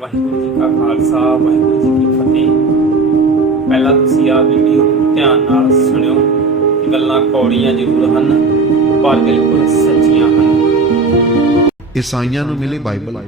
ਵਾਹਿਗੁਰੂ ਜੀ ਕਾ ਖਾਲਸਾ, ਵਾਹਿਗੁਰੂ ਜੀ ਕੀ ਫਤਿਹ। ਪਹਿਲਾਂ ਤੁਸੀਂ ਆ ਵੀਡੀਓ ਧਿਆਨ ਨਾਲ ਸੁਣਿਓ ਗੱਲਾਂ ਕੌੜੀਆਂ ਜ਼ਰੂਰ ਹਨ, ਪਰ ਬਿਲਕੁਲ ਸੱਚੀਆਂ ਹਨ। ਈਸਾਈਆਂ ਨੂੰ ਮਿਲੀ ਬਾਈਬਲ।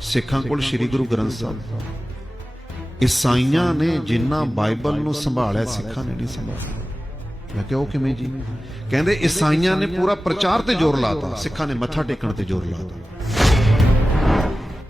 ਸਿੱਖਾਂ ਕੋਲ ਸ੍ਰੀ ਗੁਰੂ ਗ੍ਰੰਥ ਸਾਹਿਬ। ਈਸਾਈਆਂ ਨੇ ਜਿੰਨਾ ਬਾਈਬਲ ਨੂੰ ਸੰਭਾਲਿਆ, ਸਿੱਖਾਂ ਨੇ ਨਹੀਂ ਸੰਭਾਲਿਆ। ਮੈਂ ਕਿਹਾ, ਉਹ ਕਿਵੇਂ ਜੀ? ਕਹਿੰਦੇ ਈਸਾਈਆਂ ਨੇ ਪੂਰਾ ਪ੍ਰਚਾਰ ਤੇ ਜ਼ੋਰ ਲਾਤਾ, ਸਿੱਖਾਂ ਨੇ ਮੱਥਾ ਟੇਕਣ ਤੇ ਜ਼ੋਰ ਲਾਤਾ।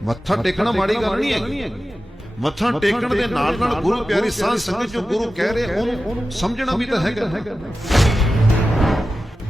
ਮੱਥਾ ਟੇਕਣਾ ਮਾੜੀ ਗੱਲ ਨਹੀਂ ਹੈਗੀ। ਮੱਥਾ ਟੇਕਣ ਦੇ ਨਾਲ ਨਾਲ ਗੁਰੂ ਪਿਆਰੀ ਸਾਧ ਸੰਗਤ ਜੋ ਗੁਰੂ ਕਹਿ ਰਹੇ ਉਹਨੂੰ ਸਮਝਣਾ ਵੀ ਤਾਂ ਹੈਗਾ।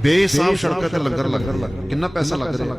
ਬੇਸਾਬ ਸੜਕਾਂ ਤੇ ਲੰਗਰ ਲੱਗ ਰਿਹਾ। ਕਿੰਨਾ ਪੈਸਾ ਲੱਗ ਰਿਹਾ।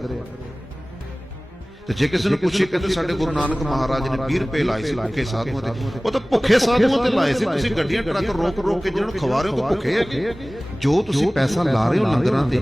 ਤੇ ਜੇ ਕਿਸੇ ਨੂੰ ਪੁੱਛੇ ਕਿ ਸਾਡੇ ਗੁਰੂ ਨਾਨਕ ਮਹਾਰਾਜ ਨੇ 20 ਰੁਪਏ ਲਾਏ ਸੀ ਭੁੱਖੇ ਸਾਧੂਆਂ ਤੇ ਉਹ ਤਾਂ ਭੁੱਖੇ ਸਾਧੂਆਂ ਤੇ ਲਾਏ ਸੀ ਤੁਸੀਂ ਗੱਡੀਆਂ ਟਰੱਕ ਰੋਕ ਰੋਕ ਕੇ ਜਿਹਨਾਂ ਨੂੰ ਖਵਾ ਰਹੇ ਹੋ ਭੁੱਖੇ ਹੈਗੇ। ਜੋ ਤੁਸੀਂ ਪੈਸਾ ਲਾ ਰਹੇ ਹੋ ਲੰਗਰਾਂ ਤੇ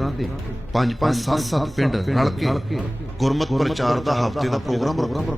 ਪੰਜ ਪੰਜ ਸੱਤ ਸੱਤ ਪਿੰਡ ਰਲ ਕੇ ਗੁਰਮਤ ਪ੍ਰਚਾਰ ਦਾ ਹਫ਼ਤੇ ਦਾ ਪ੍ਰੋਗਰਾਮ ਰੱਖੋ।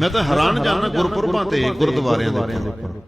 ਮੈਂ ਤਾਂ ਹੈਰਾਨ ਜਾਣਾ ਗੁਰਪੁਰਬਾਂ ਤੇ ਗੁਰਦੁਆਰਿਆਂ ਦੇ ਉੱਪਰ।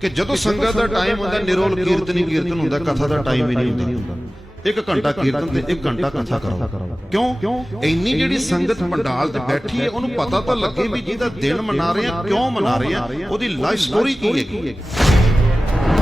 ਕਿ ਜਦੋਂ ਸੰਗਤ ਦਾ ਟਾਈਮ ਹੁੰਦਾ ਨਿਰੋਲ ਕੀਰਤਨੀ ਕੀਰਤਨ ਹੁੰਦਾ ਕਥਾ ਦਾ ਟਾਈਮ ਹੀ ਨਹੀਂ ਹੁੰਦਾ। ਇੱਕ ਘੰਟਾ ਕੀਰਤਨ ਤੇ ਇੱਕ ਘੰਟਾ ਕਥਾ ਕਰਾਓ ਕਿਉਂ? ਇੰਨੀ ਜਿਹੜੀ ਸੰਗਤ ਪੰਡਾਲ ਤੇ ਬੈਠੀ ਹੈ ਉਹਨੂੰ ਪਤਾ ਤਾਂ ਲੱਗੇ ਵੀ ਜਿਹਦਾ ਦਿਨ ਮਨਾ ਰਹੇ ਆ ਕਿਉਂ ਮਨਾ ਰਹੇ? ਆ ਉਹਦੀ ਲਾਈਫ ਸਟੋਰੀ ਕੀ ਹੈਗੀ?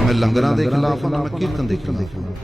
ਮੈਂ ਲੰਗਰਾਂ ਦੇ ਖਿਲਾਫ ਹਾਂ ਮੈਂ ਕੀਰਤਨ ਦੇ ਖਿਲਾਫ ਹਾਂ।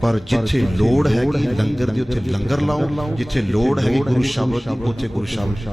ਪਰ ਜਿੱਥੇ ਲੋੜ ਹੈਗੀ ਲੰਗਰ ਦੀ ਉੱਥੇ ਲੰਗਰ ਲਾਓ ਜਿੱਥੇ ਲੋੜ ਹੈਗੀ ਗੁਰੂ ਸ਼ਬਦ ਦੀ ਉੱਥੇ ਗੁਰੂ ਸ਼ਬਦ।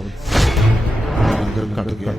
ਲੰਗਰ ਘਟ ਗਿਆ।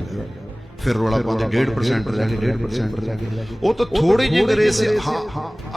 ਫਿਰ ਰੋਲਾ ਪਾਉਂਦੇ 1.5% ਰਹਿ ਗਏ 1.5% ਰਹਿ ਗਏ ਉਹ ਤਾਂ ਥੋੜੇ ਜਿਹੇ ਗਰੇ ਸੀ ਹਾਂ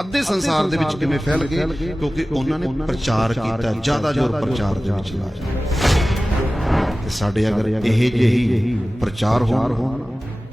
ਅੱਧੇ ਸੰਸਾਰ ਦੇ ਵਿੱਚ ਕਿਵੇਂ ਫੈਲ ਗਏ? ਕਿਉਂਕਿ ਉਹਨਾਂ ਨੇ ਪ੍ਰਚਾਰ ਕੀਤਾ ਜ਼ਿਆਦਾ ਜ਼ੋਰ ਪ੍ਰਚਾਰ ਦੇ ਵਿੱਚ ਲਾਇਆ। ਤੇ ਸਾਡੇ ਅਗਰ ਇਹ ਜਿਹੀ ਪ੍ਰਚਾਰ ਹੋਣ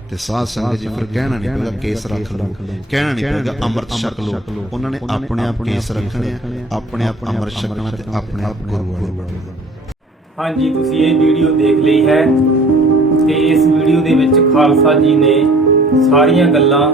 ਤੇ ਸਾਧ ਸੰਗਤ ਜੀ ਫਿਰ ਕਹਿਣਾ ਨਹੀਂ ਪਏਗਾ ਕੇਸ ਰੱਖ ਲਓ। ਕਹਿਣਾ ਨਹੀਂ ਪਏਗਾ ਅੰਮ੍ਰਿਤ ਛਕ ਲਓ। ਉਹਨਾਂ ਨੇ ਆਪਣੇ ਆਪ ਕੇਸ ਰੱਖਣੇ ਆ ਆਪਣੇ ਆਪ ਅੰਮ੍ਰਿਤ ਛਕਣਾ ਤੇ ਆਪਣੇ ਆਪ ਗੁਰੂ ਵਾਲੇ ਬਣਨਾ ਹਾਂਜੀ ਤੁਸੀਂ ਇਹ ਵੀਡੀਓ ਦੇਖ ਲਈ ਹੈ। ਤੇ ਖਾਲਸਾ ਜੀ ਨੇ ਸਾਰੀਆਂ ਗੱਲਾਂ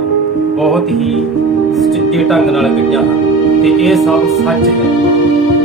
ਬਹੁਤ ਹੀ ਸਚਿੱਟੇ ਢੰਗ ਨਾਲ ਕਹੀਆਂ ਹਨ ਤੇ ਇਹ ਸਭ ਸੱਚ ਹੈ।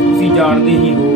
ਤੁਸੀਂ ਜਾਣਦੇ ਹੀ ਹੋ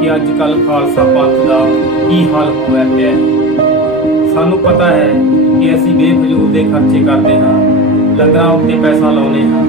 ਕਿ ਅੱਜ ਕੱਲ ਖਾਲਸਾ ਪੰਥ ਦਾ ਕੀ ਹਾਲ ਹੋਇਆ ਪਿਆ ਹੈ। ਸਾਨੂੰ ਪਤਾ ਹੈ ਕਿ ਅਸੀਂ ਬੇਫਜ਼ੂਲ ਦੇ ਖਰਚੇ ਕਰਦੇ ਹਾਂ, ਲੰਗਰਾਂ ਉੱਤੇ ਪੈਸਾ ਲਾਉਂਦੇ ਹਾਂ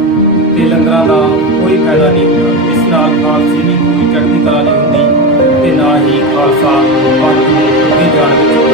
ਤੇ ਲੰਗਰਾਂ ਦਾ ਕੋਈ ਫਾਇਦਾ ਨਹੀਂ ਹੁੰਦਾ। ਇਸ ਨਾਲ ਖਾਲਸੇ ਦੀ ਕੋਈ ਚੜ੍ਹਦੀ ਕਲਾ ਨਹੀਂ ਹੁੰਦੀ ਤੇ ਨਾ ਹੀ ਖਾਲਸਾ ਪੰਥ ਨੂੰ ਅੱਗੇ ਜਾਣ ਵਿੱਚ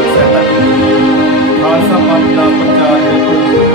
ਖਾਲਸਾ ਪੰਥ ਦਾ ਪ੍ਰਚਾਰ ਬਿਲਕੁਲ